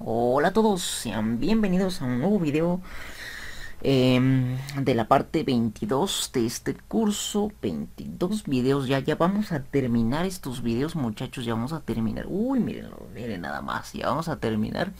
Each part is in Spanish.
Hola a todos, sean bienvenidos a un nuevo video em, de la parte 22 de este curso 22 videos, ya, ya vamos a terminar estos videos muchachos, ya vamos a terminar. Uy, mirenlo, miren nada más, ya vamos a terminar.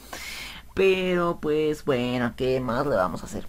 Pero pues bueno, ¿qué más le vamos a hacer?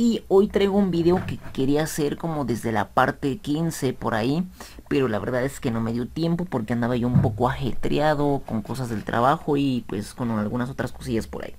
Y hoy traigo un video que quería hacer como desde la parte 15 por ahí Pero la verdad es que no me dio tiempo porque andaba yo un poco ajetreado con cosas del trabajo y pues con algunas otras cosillas por ahí.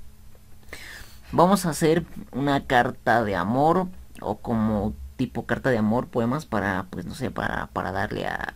Vamos a hacer una carta de amor o como tipo carta de amor, poemas para pues no sé, para, para darle a,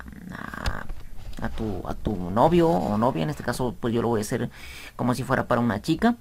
a, tu, a tu novio o novia, en este caso pues yo lo voy a hacer como si fuera para una chica.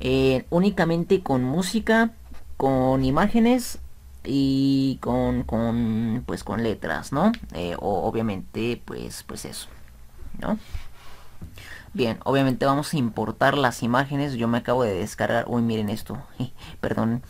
Eh, únicamente con música con imágenes y con, con pues con letras, ¿no? Eh, o, obviamente pues pues eso, ¿no? Bien, obviamente vamos a importar las imágenes. Yo me acabo de descargar. Uy, miren esto. Perdón.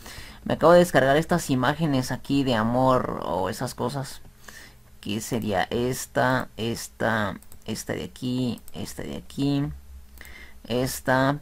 Me acabo de descargar estas imágenes aquí de amor o esas cosas. Que sería esta, esta, esta de aquí, esta de aquí, esta,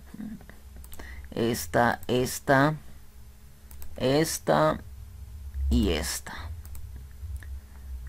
esta, esta esta y esta.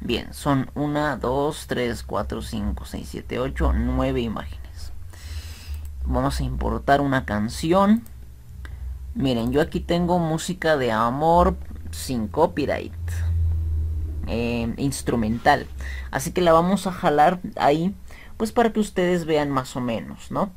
Bien, son 1, 2, 3, 4, 5, 6, 7, 8, 9 imágenes. Vamos a importar una canción. Miren, yo aquí tengo música de amor sin copyright. Eh, instrumental. Así que la vamos a jalar ahí. Pues para que ustedes vean más o menos, ¿no?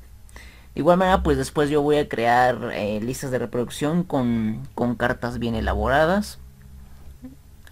Igual manera, pues después yo voy a crear eh, listas de reproducción con, con, cartas bien elaboradas.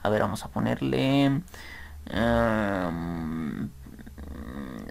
A ver, vamos a ponerle...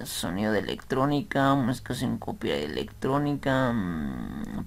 sonido de electrónica, música sin copia de electrónica. Mm,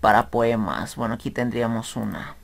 para poemas. Bueno, aquí tendríamos una.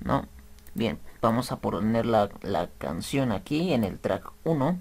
¿No? Bien, vamos a poner la, la canción aquí en el track 1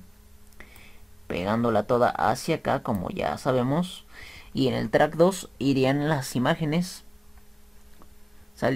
pegándola toda hacia acá como ya sabemos. Y en el track 2 irían las imágenes.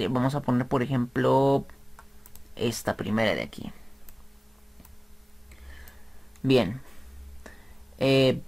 Vamos a poner por ejemplo esta primera de aquí. Bien. Eh,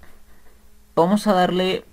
vamos a darle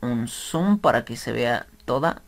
un zoom para que se vea toda.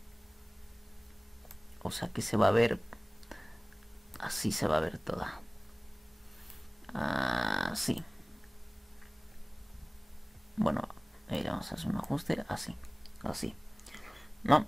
O sea que se va a ver. Así se va a ver toda. Así bueno, vamos a hacer un ajuste así, así. No,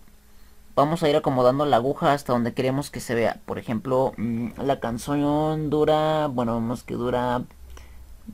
vamos a ir acomodando la aguja hasta donde queremos que se vea. Por ejemplo, mm, la canción dura, bueno, vemos que dura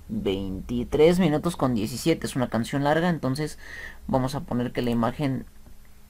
23 minutos con 17. Es una canción larga, entonces vamos a poner que la imagen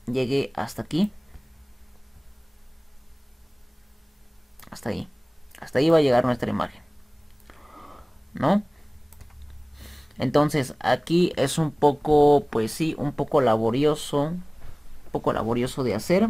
llegue hasta aquí. Hasta ahí. Hasta ahí va a llegar nuestra imagen. ¿No? Entonces aquí es un poco, pues sí, un poco laborioso. Un poco laborioso de hacer.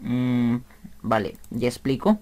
Mm, vale, ya explico.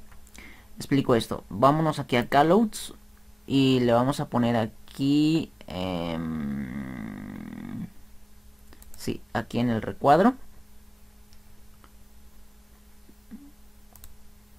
Explico esto. Vámonos aquí a Callouts. Y le vamos a poner aquí... Eh, sí, aquí en el recuadro.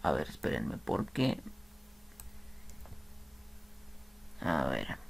A ver, espérenme, porque... A ver.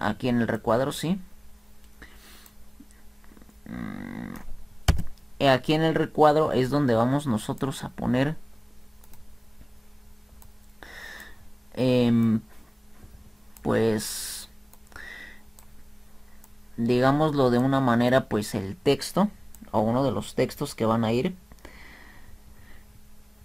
Aquí en el recuadro sí mm, aquí en el recuadro es donde vamos nosotros a poner em, pues digámoslo de una manera pues el texto o uno de los textos que van a ir.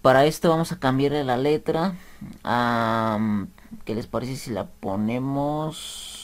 Para esto vamos a cambiarle la letra a ¿Qué les parece si la ponemos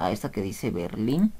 a esta que dice Berlín?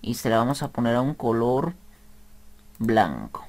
Y se la vamos a poner a un color blanco,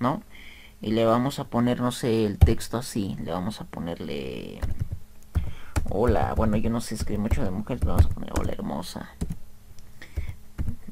¿no? Y le vamos a poner, no sé, el texto así. Le vamos a ponerle... Hola, bueno, yo no sé escribir mucho de mujeres, le vamos a poner hola hermosa.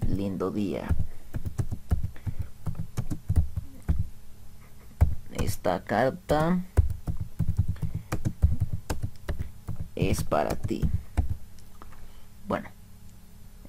Lindo día. Esta carta es para ti.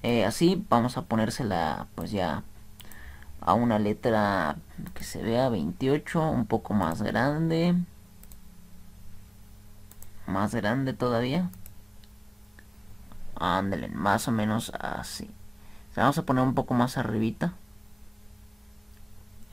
Eh, así vamos a ponérsela pues ya a una letra que se vea 28, un poco más grande. más grande todavía. Ándale, más o menos así. vamos a poner un poco más arribita.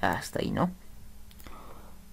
Hasta ahí, ¿no?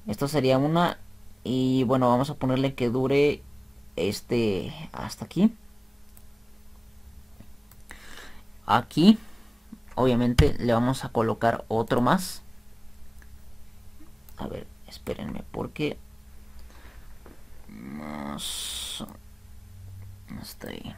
Esto sería una. Y bueno, vamos a ponerle que dure este hasta aquí. Aquí, obviamente, le vamos a colocar otro más. A ver, espérenme, porque... Más... Hasta ahí.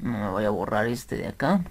No me voy a borrar este de acá.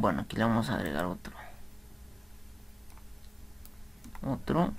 Bueno, aquí le vamos a agregar otro. Otro.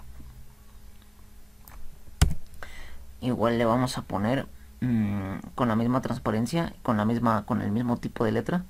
Igual le vamos a poner mm, con la misma transparencia, con la misma, con el mismo tipo de letra.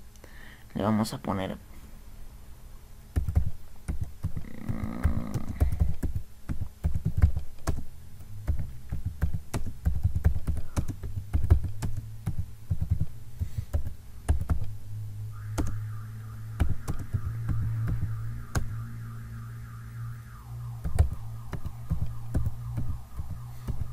Le vamos a poner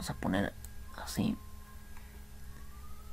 vamos a poner así.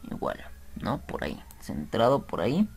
Igual no por ahí centrado por ahí.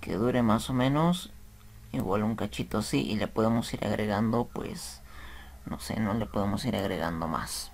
Que dure más o menos. Igual un cachito así y le podemos ir agregando pues no sé no le podemos ir agregando más.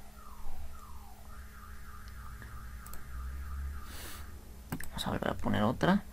Vamos a volver a poner otra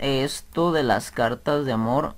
esto de las cartas de amor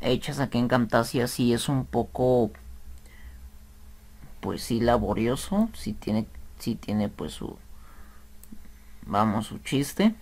hechas aquí en Camtasia sí es un poco pues sí laborioso si tiene si tiene pues su vamos su chiste.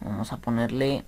Vamos a ponerle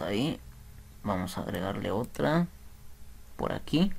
ahí. Vamos a agregarle otra por aquí.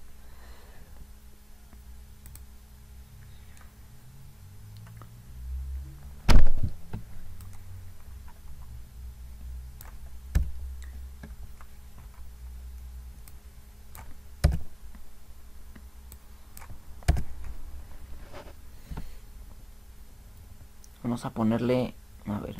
Vamos a ponerle a ver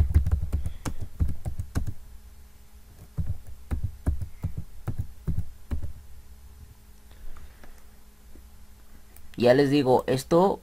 ya les digo, esto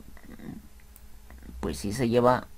pues sí se lleva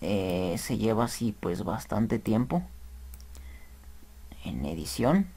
eh, se lleva así pues bastante tiempo en edición.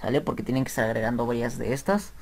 Sale porque tienen que estar agregando varias de estas.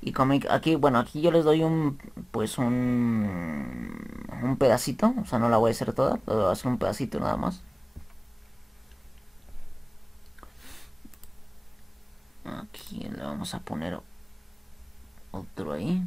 Y como aquí bueno aquí yo les doy un pues un un pedacito. O sea no la voy a hacer toda pero voy a hacer un pedacito nada más. Aquí le vamos a poner otro ahí.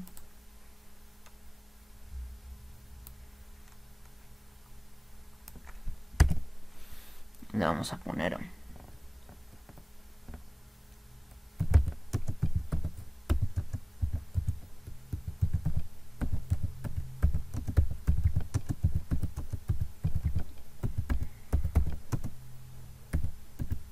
Le vamos a poner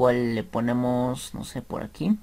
cual le ponemos, no sé, por aquí.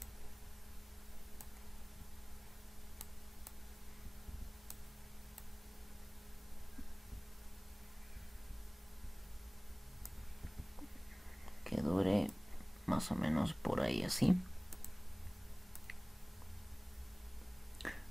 Que dure más o menos por ahí así.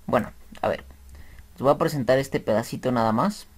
Bueno, a ver. Les voy a presentar este pedacito nada más.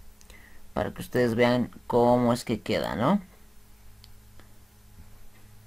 Para que ustedes vean cómo es que queda, ¿no?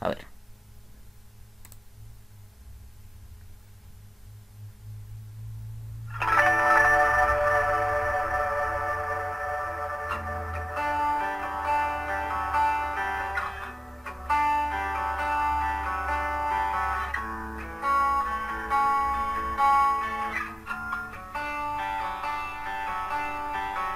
A ver.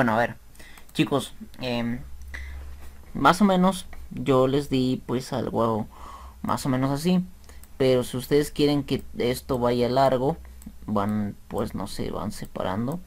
Bueno, a ver, chicos, em, más o menos yo les di pues algo más o menos así. Pero si ustedes quieren que esto vaya largo, van pues no sé, van separando.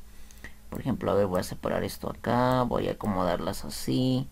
Por ejemplo, a ver, voy a separar esto acá, voy a acomodarlas así.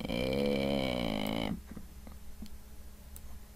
Eh,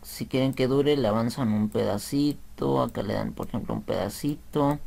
si quieren que dure, le avanzan un pedacito. Acá le dan, por ejemplo, un pedacito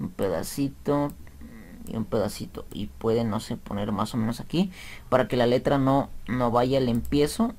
un pedacito y un pedacito y pueden no sé poner más o menos aquí para que la letra no no vaya al empiezo.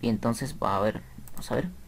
Y entonces va a ver vamos a ver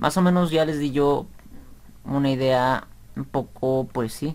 más o menos ya les di yo una idea un poco, pues sí,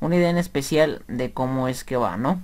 una idea en especial de cómo es que va, ¿no?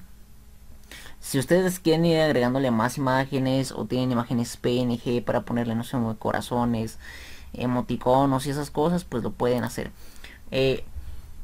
Si ustedes quieren ir agregándole más imágenes o tienen imágenes PNG para ponerle, no sé, corazones, emoticonos y esas cosas, pues lo pueden hacer. Eh,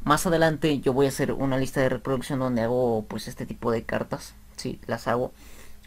más adelante yo voy a hacer una lista de reproducción donde hago pues este tipo de cartas, sí, las hago.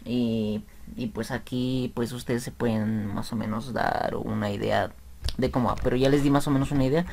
Y, y pues aquí pues ustedes se pueden más o menos dar una idea de cómo va. Pero ya les di más o menos una idea.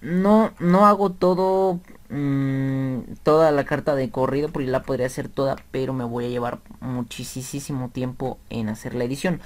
No, no hago todo, mmm, toda la carta de corrido, porque la podría hacer toda, pero me voy a llevar muchísimo tiempo en hacer la edición.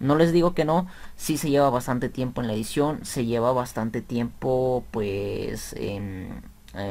No les digo que no, sí se lleva bastante tiempo en la edición, se lleva bastante tiempo, pues, eh,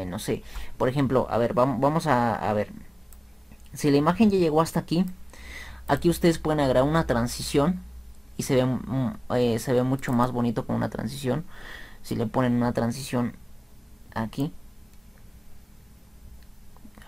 no sé, por ejemplo, a ver, vamos, vamos a, a ver, si la imagen ya llegó hasta aquí, aquí ustedes pueden agregar una transición se ve, eh, se ve mucho más bonito con una transición. Si le ponen una transición aquí,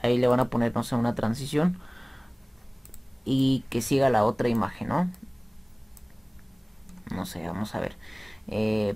ahí le van a poner, no sé, una transición y que siga la otra imagen, ¿no? No sé, vamos a ver. Eh,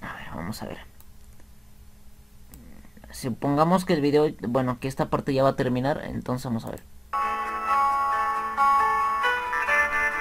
a ver, vamos a ver. Supongamos que el video, bueno, que esta parte ya va a terminar, entonces vamos a ver.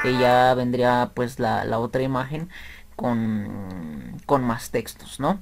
Y ya vendría pues la, otra imagen con, con más textos, ¿no?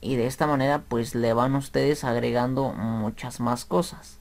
Y de esta manera pues le van ustedes agregando muchas más cosas.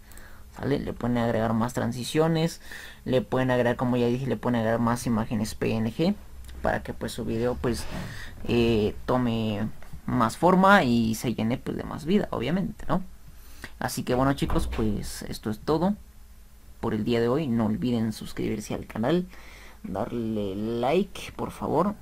¿Sale? Le pueden agregar más transiciones, le pueden agregar, como ya dije, le pueden agregar más imágenes PNG para que pues su video pues eh, tome más forma y se llene pues de más vida, obviamente, ¿no? Así que bueno chicos, pues esto es todo por el día de hoy. No olviden suscribirse al canal, darle like por favor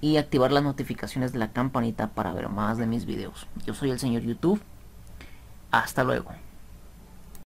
y activar las notificaciones de la campanita para ver más de mis videos. Yo soy el señor YouTube. Hasta luego.